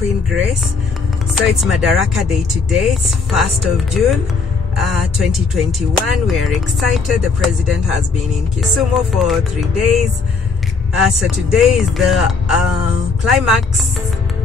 Queen Grace. So it's Madaraka Day today. It's 1st of June. Uh, 2021 we are excited the president has been in Kisumu for three days uh, so today is the uh, climax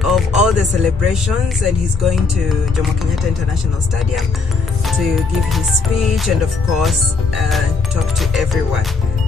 of all the celebrations and he's going to Jomo Kenyatta International Stadium to give his speech and of course uh, talk to everyone.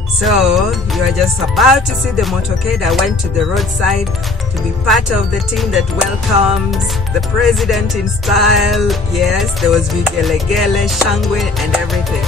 So you are just about to see the motorcade. I went to the roadside to be part of the team that welcomes the president in style. Yes, there was Vigelegele, Shangwe and everything.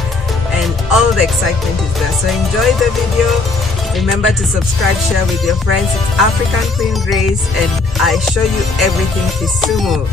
And all the excitement is there. So enjoy the video. Remember to subscribe, share with your friends. It's African Queen Grace and I show you everything Kisumu.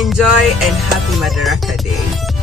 Enjoy and happy Madaraka Day.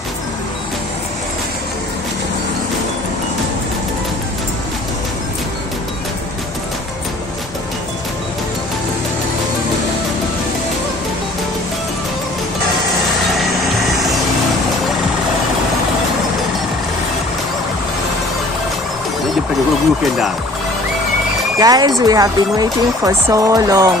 Guys, we have been waiting for so long.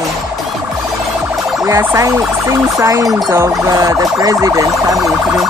We are seeing signs of uh, the president coming through.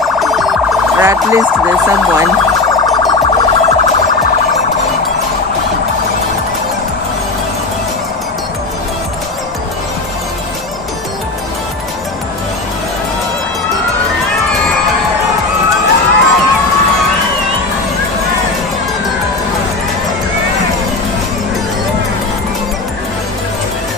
Or at least there's someone.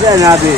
在哪里？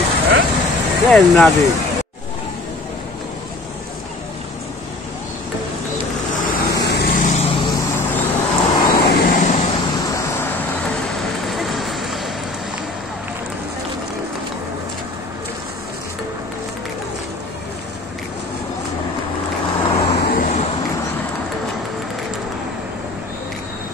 在哪里？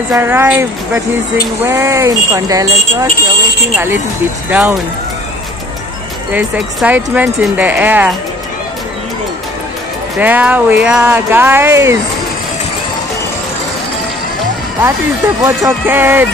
Has arrived, but he's in way in so you're waiting a little bit down. There's excitement in the air. There we are, guys. That is the motorcade.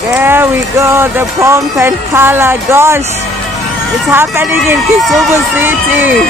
There we go, the pomp and color. Gosh, it's happening in Kisumu City.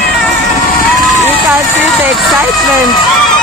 You can see the excitement.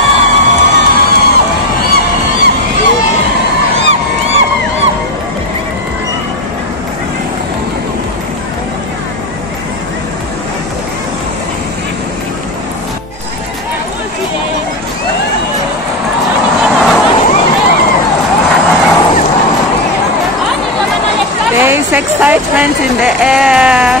In the air.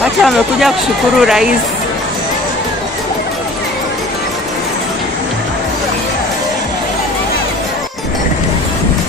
Watu wamekuja kushukuru rais.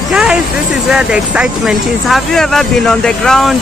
Guys, this is where the excitement is. Have you ever been on the ground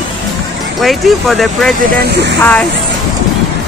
waiting for the president to pass?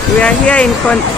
We are here in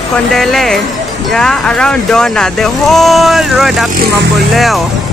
Kondele, yeah, around Dona, the whole road up to Mamboleo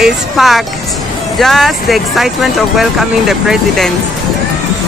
is packed. Just the excitement of welcoming the president.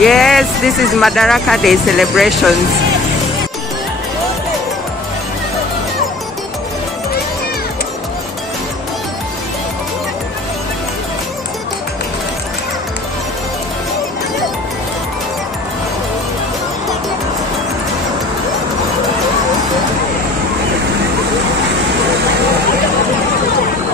Yes, this is Madaraka Day celebrations.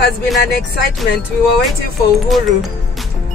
Has been an excitement. We were waiting for Uhuru.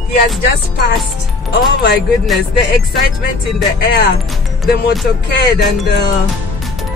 He has just passed. Oh my goodness, the excitement in the air, the motorcade and uh,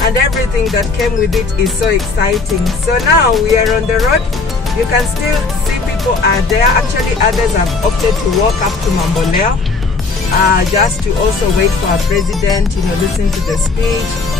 and everything that came with it is so exciting. So now we are on the road. You can still see people are there. Actually, others have opted to walk up to Mamboleo uh, just to also wait for our president, you know, listen to the speech.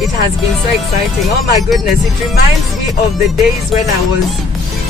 It has been so exciting. Oh my goodness, it reminds me of the days when I was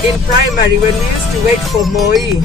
in primary when we used to wait for Moi.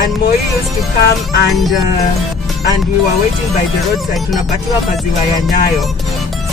And Moi used to come and uh, and we were waiting by the roadside. Tunapatiwa ya Nyayo.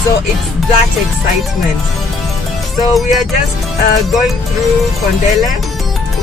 So it's that excitement. So we are just uh, going through Kondele,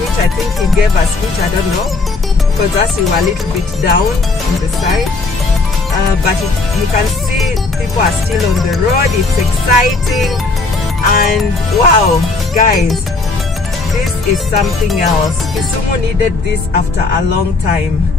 which I think he gave us, which I don't know, because us we were a little bit down on the side. Uh, but you can see people are still on the road. It's exciting, and wow, guys, this is something else. Kisumu needed this after a long time.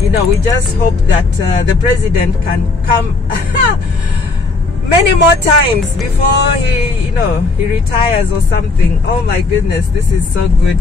You know, we just hope that uh, the president can come many more times before he, you know, he retires or something. Oh my goodness, this is so good.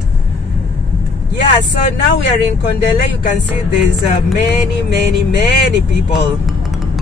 Yeah, so now we are in Kondele. You can see there's uh, many, many, many people.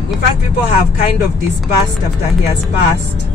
In fact, people have kind of dispersed after he has passed.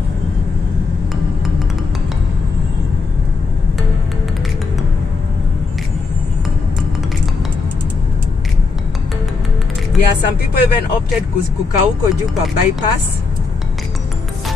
Yeah, some people even opted kukaa huko juu kwa bypass.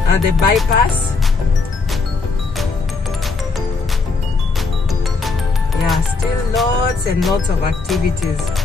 Uh, the bypass. Yeah, still lots and lots of activities.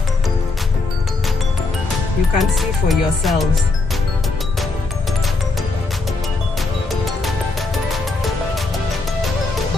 You can see for yourselves.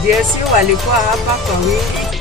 GSU walikuwa hapa kwa wingi.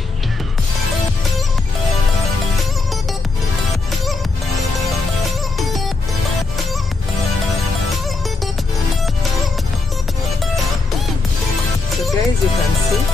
So guys, you can see.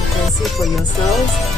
You can see for yourselves.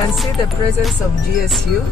Can see the presence of GSU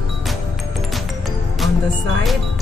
on the side.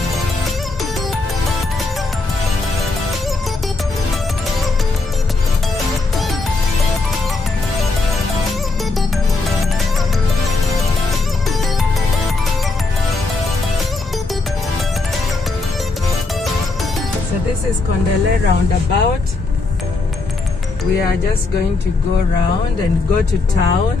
We are just going to go around and go to town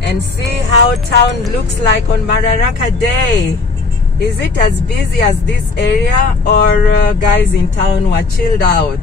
and see how town looks like on Madaraka Day. Is it as busy as this area or uh, guys in town were chilled out?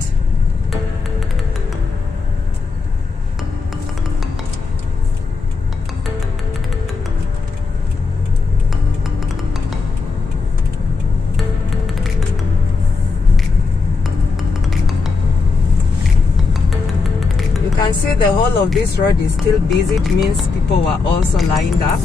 See the whole of this road is still busy. It means people were also lined up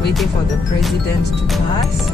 waiting for the president to pass.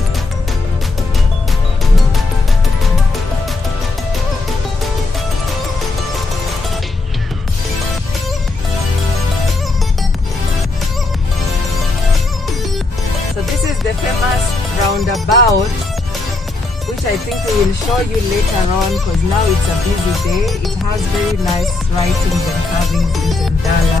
Show you later on because now it's a busy day. It has very nice writings and carvings in Dala.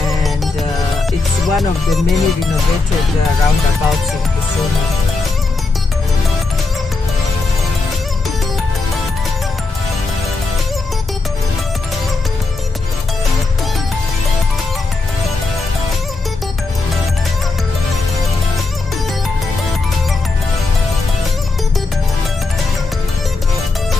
And uh, it's one of the many renovated uh, roundabouts in Kisumu.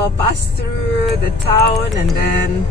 Or pass through the town and then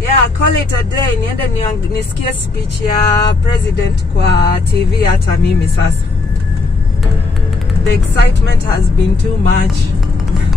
yeah, call it a day. Niende nisikie speech ya president kwa TV hata mimi sasa. The excitement has been too much.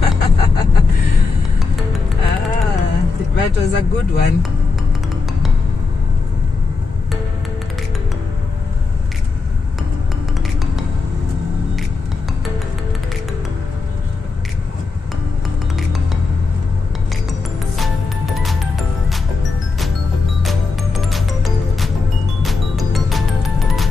ah, it was a good one.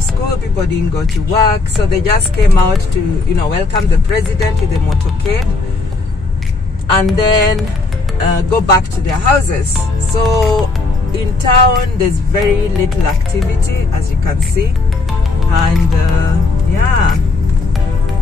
School, people didn't go to work, so they just came out to, you know, welcome the president with the motorcade and then uh, go back to their houses. So in town, there's very little activity, as you can see, and uh, yeah,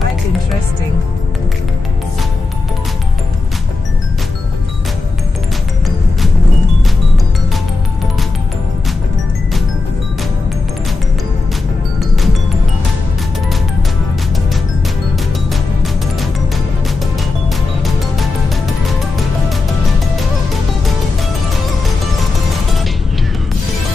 quite interesting.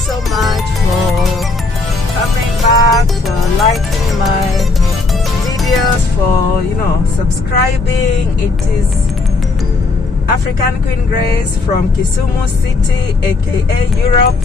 So much for coming back, for liking my videos, for you know subscribing. It is African Queen Grace from Kisumu City, aka Europe.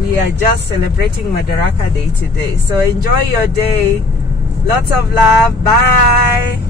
We are just celebrating Madaraka Day today. So enjoy your day. Lots of love. Bye.